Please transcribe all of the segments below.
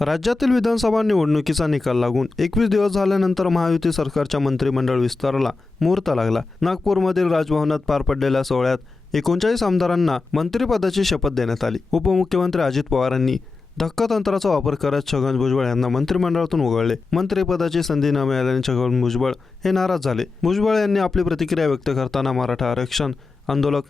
राज्यातील विधानसभा निवडणुकीचा निकाल लागून एकवीस दिवस झाल्यानंतर महायुती सरकारच्या मंत्रिमंडळ विस्ताराला मुहूर्त लागला. नागपूरमधील राजभवनात पार पडलेल्या सोहळ्यात एकोणचाळीस आमदारांना मंत्रिपदाची शपथ देण्यात आली. उपमुख्यमंत्री अजित पवारांनी धक्कातंत्राचा वापर करत छगन भुजबळ यांना मंत्रिमंडळातून वगळले. मंत्रिपदाची संधी न मिळाल्याने छगन भुजबळ हे नाराज झाले. भुजबळ यांनी आपली प्रतिक्रिया व्यक्त करताना मराठा आरक्षण आंदोलक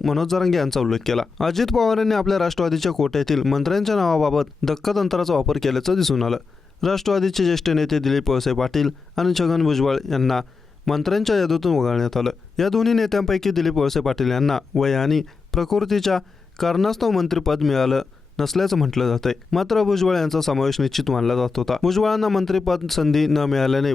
मनोज जरांगे यांचा उल्लेख केला. अजित पवार यांनी आपल्या राष्ट्रवादीच्या कोट्यातील मंत्र्यांच्या नावाबाबत धक्कातंत्राचा वापर केल्याचं दिसून आलं. राष्ट्रवादीचे ज्येष्ठ नेते दिलीप वळसे पाटील आणि छगन भुजबळ यांना मंत्र्यांच्या यादीतून वगळण्यात आलं. या दोन्ही नेत्यांपैकी दिलीप वळसे पाटील यांना वय आणि प्रकृतीच्या कारणास्तव मंत्रिपद मिळालं. नसल्याचं म्हटलं जातंय. मात्र भुजबळ यांचा समावेश निश्चित मानला जात होता. भुजबळांना मंत्रिपद संधी न मिळाल्याने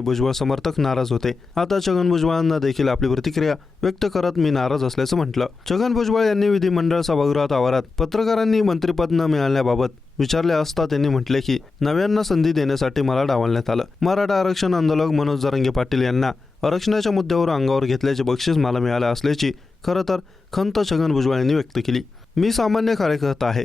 भुजबळ समर्थक नाराज होते. आता छगन भुजबळांना देखील आपली प्रतिक्रिया व्यक्त करत मी नाराज असल्याचं म्हटलं. छगन भुजबळ यांनी विधिमंडळ सभागृहात आवारात पत्रकारांनी मंत्रिपद न मिळाल्याबाबत विचारले असता त्यांनी म्हटले की नव्यांना संधी देण्यासाठी मला डावलण्यात आलं. मराठा आरक्षण आंदोलक मनोज जरंगे पाटील यांना आरक्षणाच्या मुद्द्यावर अंगावर घेतल्याचे बक्षीस मला मिळालं असल्याची खरं तर खंत छगन भुजबळ यांनी व्यक्त केली. मी सामान्य कार्यकर्ता आहे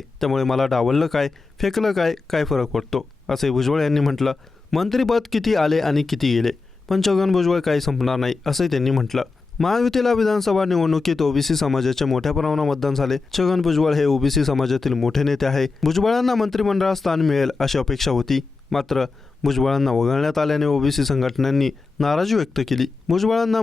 त्यामुळे मला डावललं काय फेकलं काय काय फरक पडतो? असे भुजबळ यांनी म्हटलं मंत्रिपद किती आले आणि किती गेले? पण छगन भुजबळ काही संपणार नाही असंही त्यांनी म्हटलं. महायुतीला विधानसभा निवडणुकीत ओबीसी समाजाचे मोठ्या प्रमाणात मतदान झाले. छगन भुजबळ हे ओबीसी समाजातील मोठे नेते आहे. भुजबळांना मंत्रिमंडळात स्थान मिळेल अशी अपेक्षा होती. मात्र भुजबळांना वगळण्यात आल्याने ओबीसी संघटनांनी नाराजी व्यक्त केली. भुजबळांना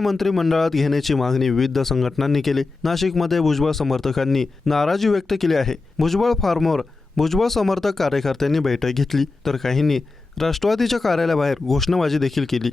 मंत्रिमंडळात घेण्याची मागणी विविध संघटनांनी केली. नाशिकमध्ये भुजबळ समर्थकांनी नाराजी व्यक्त केली आहे. भुजबळ फार्मवर भुजबळ समर्थक कार्यकर्त्यांनी बैठक घेतली तर काहींनी राष्ट्रवादीच्या कार्यालयाबाहेर घोषणाबाजी देखील केली.